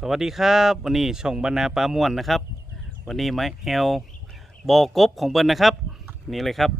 สวัสดีครับ วันนี้ช่องบรรณาปลาม่วนนะครับ วันนี้ไม้แอลบอกบของเบิ้ลนะครับ นี่เลยครับ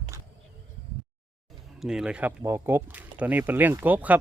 นี่เลยครับบอกบตัวนี้เป็นเลี้ยงกบครับ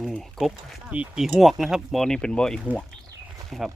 นี่กบอีอีหวกนะครับบอนี้เป็นบออีหวกนะครับ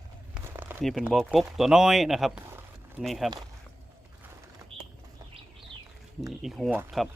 นี่เป็นบอกบตัวน้อยนะครับ นี่ครับนี่อีหวกครับ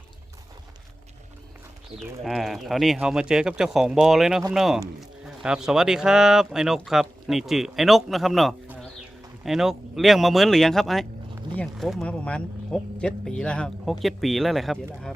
อ่าคราวนี้เรามาเจอกับเจ้าของบอเลยเนาะครับเนาะ ครับสวัสดีครับไอ้นกครับนี่จื่อไอ้นกนะครับเนาะไอ้นกเลี้ยงมาเหมือนหรือยังครับไอ้เลี้ยงกบมาประมาณหกเจ็ดปีแล้วครับหกเจ็ดปีแล้วเลยครับ เจ็ดแล้วครับ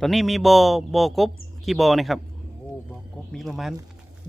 ตอนนี้มีบอบอกบกี่บอนี่ครับโอ้บอกกบมีประมาณ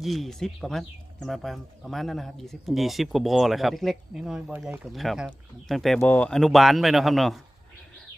ยี่สิบประมาณประมาณประมาณนั้นนะครับยี่สิบยี่สิบกว่าบอเลยครับเล็กๆน้อยๆบอใหญ่กว่านี้ครับครับตั้งแต่บออนุบาลไปเนาะครับเนาะ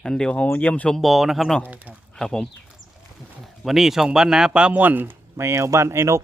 อันเดียวเขาเยี่ยมชมบอนะครับเนาะได้ครับครับผม วันนี้ช่องบ้านนาป้าม่วนมาแอวบ้านไอ้นก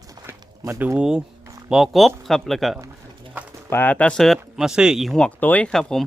มาดูบอกบครับแล้วก็ตอนนี้อีกแล้วปลาตาเซิร์ตมาซื้ออีหวกตัวครับผม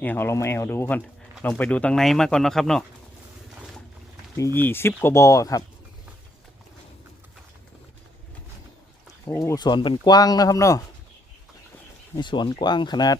นี่เราลองมาแอวดูก่อนลองไปดูตังในมาก่อนเนาะครับเนาะมียี่สิบกว่าบอครับโอ้สวนเป็นกว้างนะครับเนาะมีสวนกว้างขนาด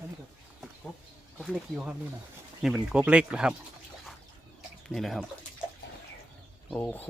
อันนี้ก็กบกบเล็กอยู่ครับนี่นะนี่เป็นกบเล็กนะครับ นี่นะครับ โอ้โห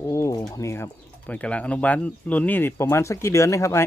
นี่ครับ เป็นกำลังอนุบาลรุ่นนี้นี่ประมาณสักกี่เดือนนะครับไอ้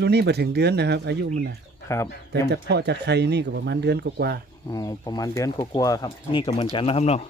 รุ่นนี้มาถึงเดือนนะครับ อายุมันนะครับแต่ยังจากพ่อจากใครนี่ก็ประมาณเดือนกว่าอ๋อประมาณเดือนกว่าๆครับ นี่ก็เหมือนกันนะครับเนาะ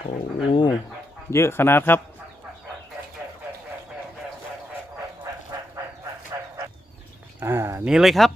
โอ้เยอะขนาดครับ อ่านี่เลยครับ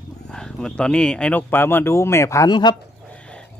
ตอนนี้ไอ้นกป่ามาดูแม่พันธุ์ครับ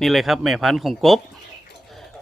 นี่เลยครับแม่พันธุ์ของกบ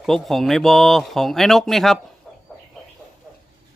กบของในบอของไอ้นกนี่ครับ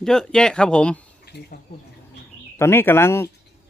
เยอะแยะครับผมๆมีความคุ้นตอนนี้กำลัง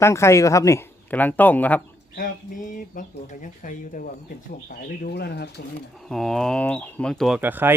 ตั้งไข่ก็ครับนี่กำลังต้องก็ครับ ครับมีบางตัวก็ยังใครอยู่แต่ว่ามันเป็นช่วงปลายฤดูแล้วนะครับตรงนี้นะอ๋อบางตัวกับไข่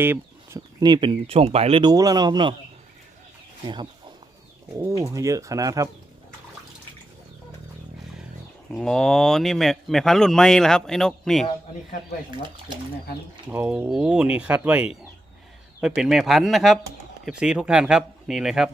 นี่เป็นช่วงปลายฤดูแล้วนะครับเนาะนี่ครับโอ้เยอะขนาดครับอ๋อนี่แม่แม่พันธุ์รุ่นใหม่แล้วครับไอ้นกนี่ครับอันนี้คัดไว้สำหรับเป็นแม่พันธุ์โอ้นี่คัดไว้ไว้เป็นแม่พันธุ์นะครับ FC ทุกท่านครับ นี่เลยครับ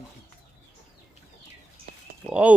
โอ้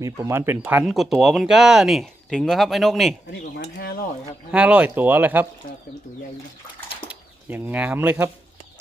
มีประมาณเป็นพันกว่าตัวมันก็นี่ ถึงก็ครับไอ้นกนี่อันนี้ประมาณห้าร้อยครับห้าร้อยตัวเลยครับครับเป็นตัวใหญ่นะอย่างงามเลยครับ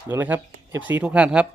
ดูเลยครับ FC ทุกท่านครับ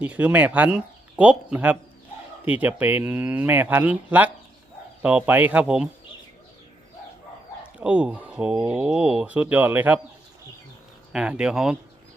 นี่คือแม่พันธุ์กบนะครับ ที่จะเป็นแม่พันธุ์ลักต่อไปครับผม โอ้โห สุดยอดเลยครับ อ่า เดี๋ยวเขา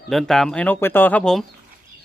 เดินตามไอ้นกไปต่อครับผม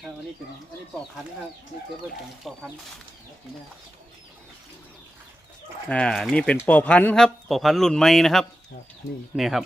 ครับอันนี้เป็นอันนี้ปอกพันธุ์นะครับนี่เก็บไว้เป็นปอกพันธุ์นี่นะอ่านี่เป็นปอพันธุ์ครับปอพันธุ์รุ่นใหม่นะครับครับนี่นี่ครับ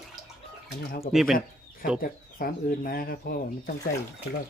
อันนี้เขาก็นี่เป็น ขัดจากฟาร์มอื่นมาครับเพราะว่ามันต้องใช้คนละ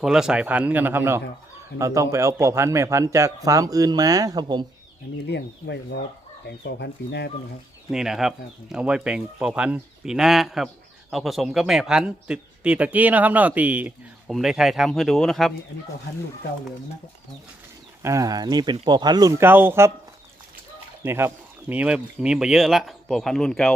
คนละสายพันธุ์กันนะครับเนาะเราต้องไปเอาปอพันธุ์แม่พันธุ์จากฟาร์มอื่นมาครับผม อันนี้เลี้ยงไว้รอแต่งปอกพันธุ์ปีหน้าต้นนะครับ นี่นะครับ ครับผม เอาไว้แปลงปอพันธุ์ปีหน้าครับ เอาผสมกับแม่พันธุ์ตีตีตะกี้นะครับเนาะตี ผมได้ถ่ายทำให้ดูนะครับ อันนี้อันนี้ปอกพันธุ์หลุดเก่าเหลือมันนักครับอ่า นี่เป็นปอพันธุ์รุ่นเก่าครับ นี่ครับ มีไว้มีใบเยอะละปอพันธุ์รุ่นเก่า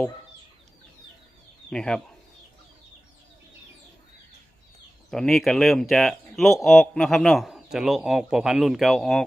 นี่ครับ ตอนนี้ก็เริ่มจะโละออกนะครับเนาะ จะโละออกปอพันธุ์รุ่นเก่าออก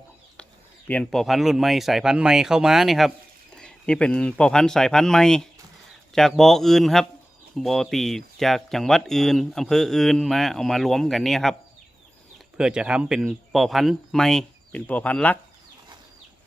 เปลี่ยนปอพันธุ์รุ่นใหม่สายพันธุ์ใหม่เข้ามานี่ครับ นี่เป็นปอพันธุ์สายพันธุ์ใหม่จากบออื่นครับ บอตีจากจังหวัดอื่นอำเภออื่นมาเอามารวมกันเนี่ยครับ เพื่อจะทำเป็นปอพันธุ์ใหม่เป็นปอพันธุ์ลัก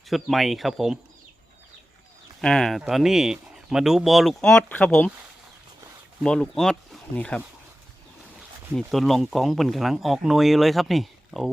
ชุดใหม่ครับผม อ่า ตอนนี้มาดูบอลูกออดครับผม บอลูกออดนี่ครับ นี่ต้นลองกองเปิ่นกำลังออกหน่วยเลยครับนี่ โอ้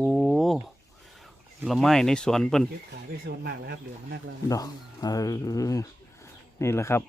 ละไม้ในสวนเปิ่นเก็บขายไปโซนมากแล้วครับเหลือมันนักแล้วดอกเออนี่แหละครับ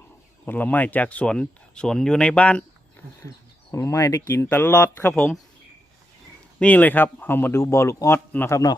ผลไม้จากสวน สวนอยู่ในบ้านผลไม้ได้กินตลอดครับผม นี่เลยครับเรามาดูบอลูกออดนะครับเนาะ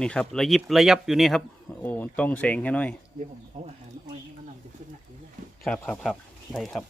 นี่ครับระยิบระยับอยู่นี่ครับ โอ้ต้องแสงให้หน่อยเดี๋ยวผมเอาอาหารอ้อยให้มันนำจะขึ้นหนักเลยนะครับครับครับได้ครับ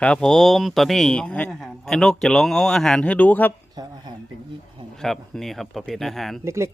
ครับผมตอนนี้ลองไอ้ให้อาหารไอ้นกจะลองเอาอาหารให้ดูครับครับอาหารเป็นอีกของครับ นี่ครับประเภทอาหารเล็ก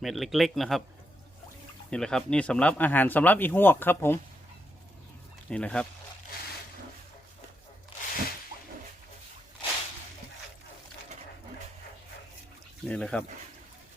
เม็ดเล็ก ๆ นะครับ นี่แหละครับ นี่สำหรับอาหารสำหรับอีหวกครับผม นี่แหละครับ นี่เลยครับ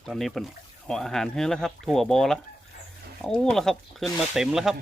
ตอนนี้เป็นห่ออาหารเฮ้แล้วครับ ถั่วบอละโอ้ล้วครับ ขึ้นมาเต็มแล้วครับ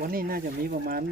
วันนี้น่าจะมีประมาณ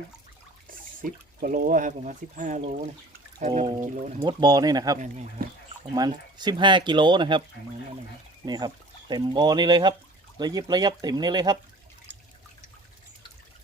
สิบกว่าโลครับประมาณสิบห้าโลนะโอ้มดบอนี่นะครับ ประมาณสิบห้ากิโลนะครับ นี่ครับ เต็มบอนี่เลยครับ ระยิบระยับเต็มนี่เลยครับ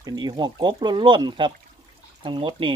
เป็นอีหัวกบล้วนๆครับ ทั้งหมดนี่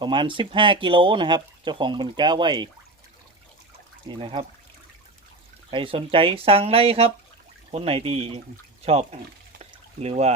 ประมาณสิบห้ากิโลนะครับ เจ้าของบนก้าไว้นี่นะครับ ใครสนใจสั่งได้ครับ คนไหนที่ชอบ หรือว่า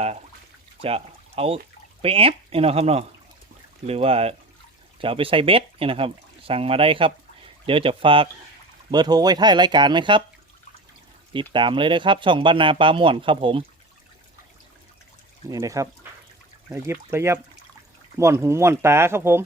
จะเอาไปแอปเนาะครับเนาะหรือว่าจะเอาไปใส่เบ็ดเนี่ยนะครับ สั่งมาได้ครับ เดี๋ยวจะฝากเบอร์โทรไว้ท้ายรายการนะครับ ติดตามเลยนะครับ ช่องบ้านนาปลาม่วนครับผม นี่นะครับระยิบระยับม่วนหูม่วนตาครับผม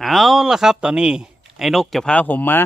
เอาละครับ ตอนนี้ ไอ้นกจะพาผมมา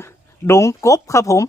ดงกบครับผม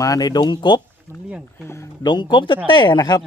มาในดงกบ มันเลี่ยงคือดงกบแต้ๆนะครับ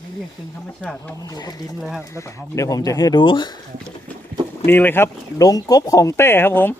ไม่เลี่ยงคือธรรมชาติเพราะมันอยู่กับดินเลยครับแล้วก็เขาเดี๋ยวผมจะให้ดู นี่เลยครับ ดงกบของแต้ครับผม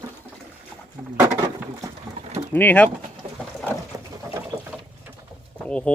นี่ครับ โอ้โห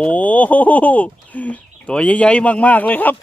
ตัวใหญ่ๆมากๆเลยครับ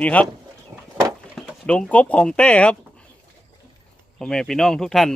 นี่ครับ ดงกบของแต้ครับพ่อแม่พี่น้องทุกท่าน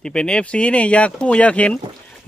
ที่เป็นเอฟซีนี่อยากผู้อยากเห็น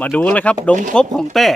มาดูเลยครับ ดงกบของแต้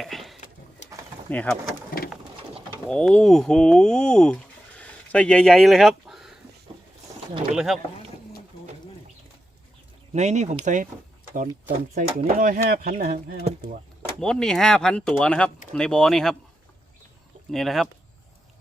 นี่ครับ โอ้โหไส้ใหญ่ๆเลยครับดูเลยครับ ในนี่ผมใส่ตอนตอนใส่ตัวนี้ร้อยห้าพันนะครับห้าพันตัวมดนี่ห้าพันตัวนะครับ ในบอนี่ครับ นี่นะครับ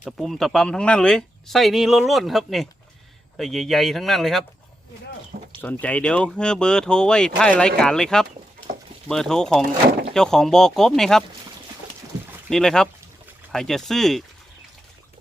ตะปุ่มตะปำทั้งนั้นเลยไส้นี่ล้นๆครับนี่ ไส้ใหญ่ๆทั้งนั้นเลยครับ สนใจเดี๋ยวเฮ้อเบอร์โทรไว้ท้ายรายการเลยครับ เบอร์โทรของเจ้าของบอกบนี่ครับ นี่เลยครับใครจะซื้อ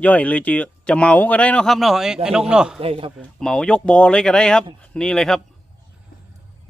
ย่อยหรือจะจะเหมาก็ได้เนาะครับเนาะไอ้ไอ้นกเนาะได้ครับผมเหมายกบอเลยก็ได้ครับ นี่เลยครับ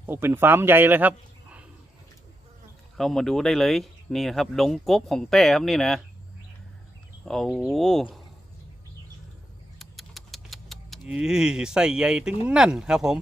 โอ้เป็นฟาร์มใหญ่เลยครับ เข้ามาดูได้เลย นี่นะครับ ดงกบของแต้ครับนี่นะโอ้โหอี ใส่ใหญ่ตึงนั่นครับผม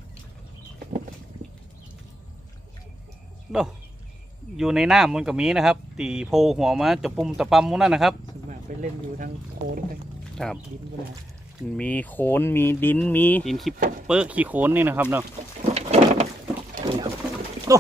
โดอยู่ในน้ำมันก็มีนะครับ ตีโพหัวมาจะปุ่มตะปั๊มมุนั่นนะครับส่วนมากไปเล่นอยู่ทางโคนทางครับดินก็นะครับมีโขนมีดินมีดินขี้เปื้อะขี้โขนนี่นะครับเนาะนี่ครับดู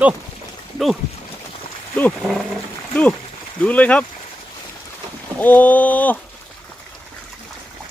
ดูดูดูดูดูเลยครับ โอ้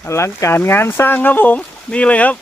อลังการงานสร้างครับผม นี่เลยครับ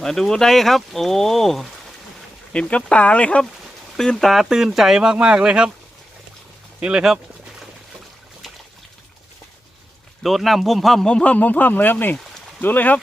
มาดูได้ครับ โอ้เห็นกับตาเลยครับ ตื่นตาตื่นใจมากๆเลยครับ นี่เลยครับ โดดน้ำพุ่มพั่มพุ่มพั่มพุ่มพั่มเลยครับนี่ ดูเลยครับ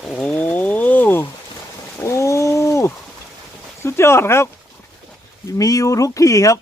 โอ้โหโอ้สุดยอดครับ มีอยู่ทุกที่ครับ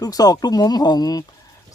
ทุกซอกทุกมุมของ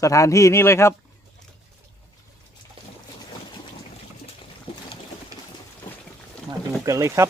สถานที่นี้เลยครับ มาดูกันเลยครับ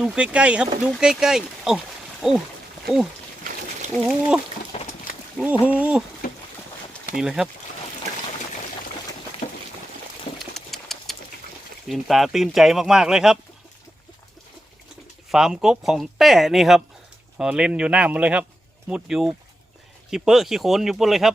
ดูใกล้ๆครับ ดูใกล้ๆโอ้โอ้โอ้โอ้โหโอ้โหนี่เลยครับ ตื่นตาตื่นใจมากๆเลยครับ ฟาร์มกบของแต้นี่ครับเล่นอยู่หน้ามันเลยครับ มุดอยู่ขี้เปอะขี้โคนอยู่ปุ่นเลยครับ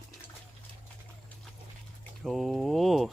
โอ้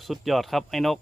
สุดยอดครับไอ้นก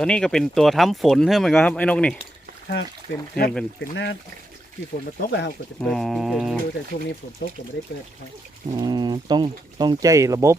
ตัวนี้ก็เป็นตัวทำฝนใช่ไหมครับไอ้นกนี่ถ้าเป็นนี่ถ้าเป็น เป็นหน้าที่ฝนมาตกอะครับก็จะเปิดอ๋อที่เปิดอยู่แต่ช่วงนี้ฝนตกก็ไม่ได้เปิดครับอืมต้องต้องใจระบบ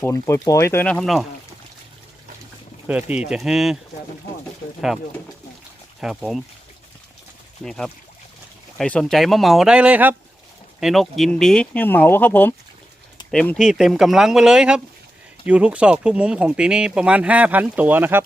ฝนโปรยๆตัวนะครับเนาะเพื่อที่จะให้ จะเป็นห้องเปิดครับอยู่ครับผม นี่ครับ ใครสนใจมาเหมาได้เลยครับให้นกยินดีให้เหมาครับผม เต็มที่เต็มกำลังไปเลยครับ อยู่ทุกซอกทุกมุมของตีนี้ประมาณห้าพันตัวนะครับ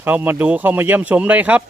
เข้ามาดูเข้ามาเยี่ยมชมได้ครับ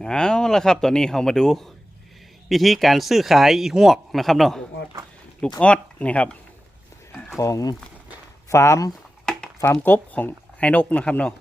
เอาละครับตอนนี้เรามาดู วิธีการซื้อขายอีหวกนะครับเนาะลูกออดลูกออดนี่ครับ ของฟาร์มฟาร์มกบของไอ้นกนะครับเนาะ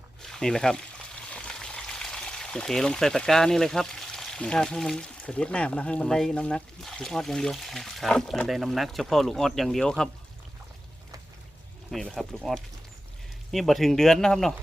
นี่เลยครับจะเทลงใส่ตะกร้านี่เลยครับ ถ้าให้มันเสด็จน้ำนะให้มันได้น้ำหนักลูกออดอย่างเดียวครับไม่ได้น้ำหนักเฉพาะลูกออดอย่างเดียวครับ นี่แหละครับลูกออดนี่บ่ถึงเดือนนะครับเนาะ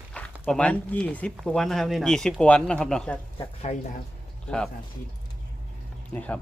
ประมาณยี่สิบกว่าวันนะครับนี่นะยี่สิบกว่าวันนะครับเนาะ จากจากไข่นะครับครับ สามขีดนี่ครับ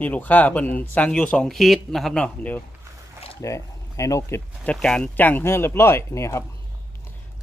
นี่ลูกค้าเป็นสั่งอยู่สองขีดนะครับเนาะเดี๋ยวเดี๋ยวให้นกจะจัดการจ้างให้เรียบร้อยนี่ครับ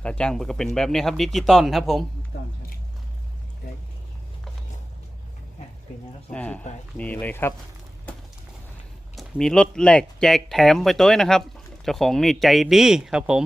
ถ้าจ้างมันก็เป็นแบบนี้ครับดิจิตอลครับผมต้นครับได้อะ เป็นนะครับสองอ่าขีดไปนี่เลยครับ มีรถแหลกแจกแถมไปตัวนะครับ เจ้าของนี่ใจดีครับผม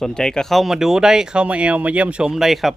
สนใจก็เข้ามาดูได้เข้ามาแอลมาเยี่ยมชมได้ครับ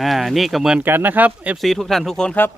อ่านี่ก็เหมือนกันนะครับ FC ทุกท่านทุกคนครับ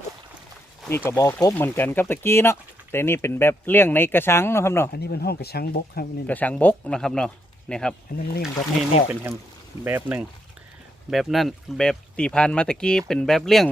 นี่ก็บอกบเหมือนกันกับตะกี้เนาะแต่นี่เป็นแบบเลี้ยงในกระชังเนาะครับเนาะอันนี้เป็นห้องกระชังบกครับนี่กระชังบกนะครับเนาะนี่ครับ อันนั้นเลี้ยงแบบนี่ไม่นี่คอกเป็นแฮมแบบหนึ่ง แบบนั่นแบบตีพานมาตะกี้เป็นแบบเลี้ยง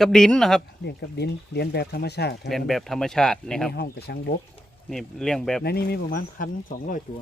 กับดินนะครับเลี้ยงกับดินเลี้ยงแบบธรรมชาติคเรียนแบบธรรมชาตินี่ครับในห้องกระชังบกนี่เลี้ยงแบบในนี้มีประมาณพันสองร้อยตัว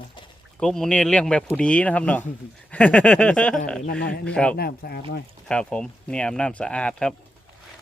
กบหมูนี่เลี้ยงแบบผู้ดีนะครับเนาะอันนี้สะอาดเดี๋ยวนั่นน้อยอันนี้ครัอาบบน้ำสะอาดหน้อยครับผมนี่อาบน้ำสะอาดครับ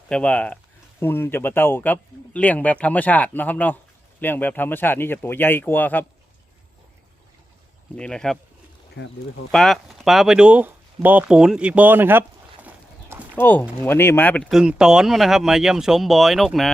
แต่ว่าหุ่นจะบะเต้ากับเลี้ยงแบบธรรมชาตินะครับเนาะเลี้ยงแบบธรรมชาตินี่จะตัวใหญ่กว่าครับ นี่แหละครับ ครับเดี๋ยวไปพบปลาปลาไปดู บ่อปูนอีกบ่อหนึ่งครับ โอ้วันนี้มาเป็นกึ่งตอนมานะครับ มาเยี่ยมชมบอยนกนะ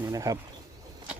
นี่นะครับ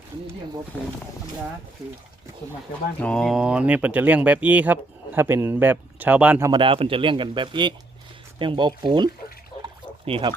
อันนี้เลี้ยงบัวปูธรรมดาคือคนมาชาวบ้านอ๋อนี่เป็นจะเลี้ยงแบบอี้ครับ ถ้าเป็นแบบชาวบ้านธรรมดาเป็นจะเลี้ยงกันแบบอี้เลี้ยงบ่อปูนนี่ครับ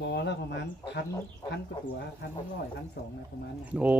บ่อละประมาณพันพันกว่าตัวพันร้อยพันสองนะประมาณเนี้โอ้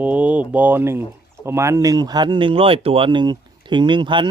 บอหนึ่งประมาณหนึ่งพันหนึ่งร้อยตัวหนึ่ง ถึงหนึ่งพัน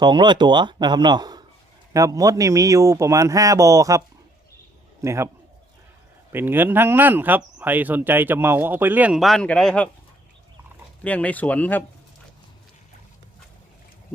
สองร้อยตัวนะครับเนาะครับมดนี่มีอยู่ประมาณห้าบอครับนี่ครับ เป็นเงินทั้งนั้นครับใครสนใจจะเมาเอาไปเลี้ยงบ้านก็ได้ครับ เลี้ยงในสวนครับ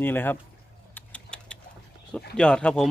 นี่เลยครับ สุดยอดครับผม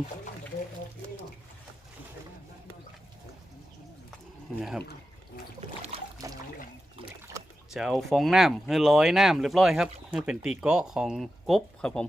นี่ครับ จะเอาฟองน้ำให้ลอยน้ำเรียบร้อยครับให้เป็นตีเกาะของกบครับผม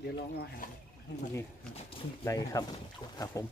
เดี๋ยวลองเอาอาหารให้มันนี่ได้ครับครับผม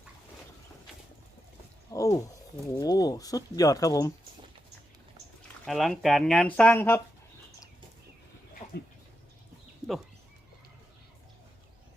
โอ้โหสุดยอดครับผมอลังการงานสร้างครับดู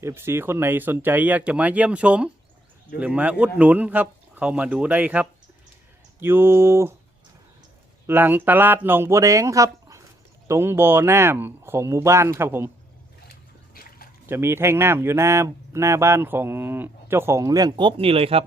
เอฟซีคนไหนสนใจอยากจะมาเยี่ยมชม หรือมาอุดหนุนครับ เข้ามาดูได้ครับ อยู่ หลังตลาดหนองบัวแดงครับ ตรงบ่อน้ำของหมู่บ้านครับผม จะมีแท่งน้ำอยู่หน้าหน้าบ้านของเจ้าของเรื่องกบนี่เลยครับ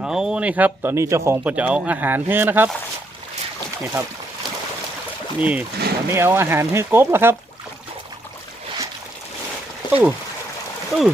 เอานี่ครับ ตอนนี้เจ้าของเพิ่นจะเอาอาหารให้นะครับ นี่ครับ นี่ตอนนี้เอาอาหารให้กบแล้วครับอู้อู้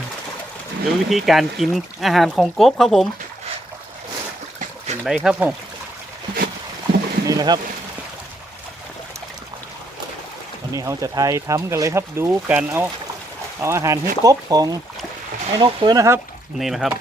ดี๋ยววิธีการกินอาหารของกบครับผม เป็นไรครับผมนี่แหละครับตอนนี้เขาจะทายทำกันเลยครับดูกันเอาเอาอาหารให้กบของไอ้นกตัวนะครับ นี่แหละครับ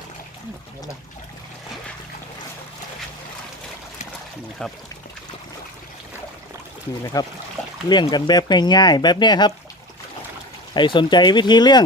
นี่ครับนี่เลยครับเลี้ยงกันแบบง่ายๆแบบเนี้ยครับใครสนใจวิธีเลี้ยง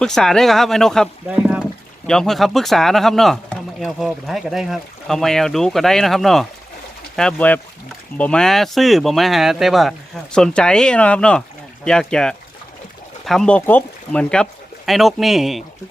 ปรึกษาได้ครับไอ้นกครับได้ครับ ยอมให้คำปรึกษานะครับเนาะเข้า มาแอลพอไปได้ก็ได้ครับเข้ามาแอลดูก็ได้นะครับเนาะถ้าแบบบ่มาซื้อบ่มาหา แต่ว่าครับสนใจนะครับเนาะได้ครับอยากจะทำโบกบเหมือนกับไอ้นกนี่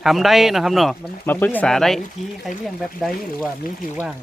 ทำได้นะครับเนาะนมาปรึกษาได้นเลี้ยงหลยวิธีใครเลี้ยงแบบใดหรือว่ามีที่ว่าง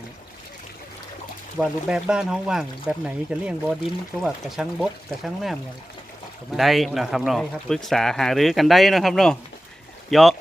ว่ารูปแบบบ้านห้องว่างแบบไหนจะเลี้ยงบอดินก็ว่ากระชังบกกระชังน้ำอย่างประมาณได้นะครับเนาะได้ครับปรึกษาหารือกันได้นะครับเนาะเยอะ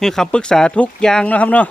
นี่คำปรึกษาทุกอย่างนะครับเนาะ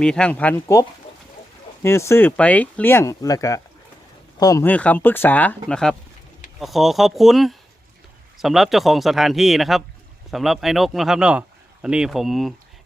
มีทั้งพันกบฮือซื้อไปเลี้ยงแล้วก็พร้อมฮือคำปรึกษานะครับ ขอขอบคุณสำหรับเจ้าของสถานที่นะครับสำหรับไอ้นกนะครับเนาะวันนี้ผม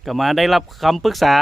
ก็มาได้รับคำปรึกษา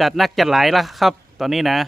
จัดนักจัดหลายแล้วครับ ตอนนี้นะ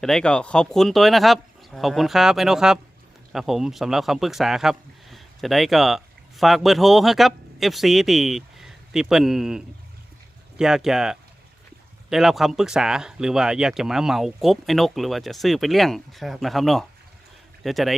จะได้ก็ขอบคุณตัวนะครับขขอบคุณครับไอ้นกครับครับผมสำหรับคำปรึกษาครับ จะได้ก็ ฝากเบอร์โทรให้ครับ FC ตีตีเปิ่นอยากจะได้รับคำปรึกษา หรือว่าอยากจะมาเหมากบไอ้นก หรือว่าจะซื้อไปเลี้ยงครับนะครับเนาะเดี๋ยวจะได้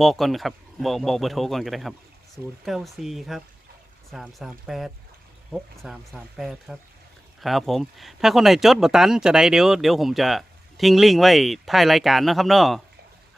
บอกก่อนครับ บอกบอกเบอร์โทรก่อนก็ได้ครับ ศูนย์เก้าสี่ครับสามสามแปดหกสามสามแปดครับ ครับผม ถ้าคนไหนจดบตันจะได้เดี๋ยวเดี๋ยวผมจะทิ้งลิงก์ไว้ท้ายรายการนะครับเนาะ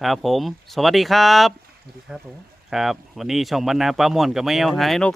ครับผม สวัสดีครับ สวัสดีครับผม ครับ วันนี้ช่องบรรณาปลาม่อนกับแมวหายนก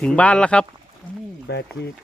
ถึงบ้านแล้วครับ อันนี้แปดขีด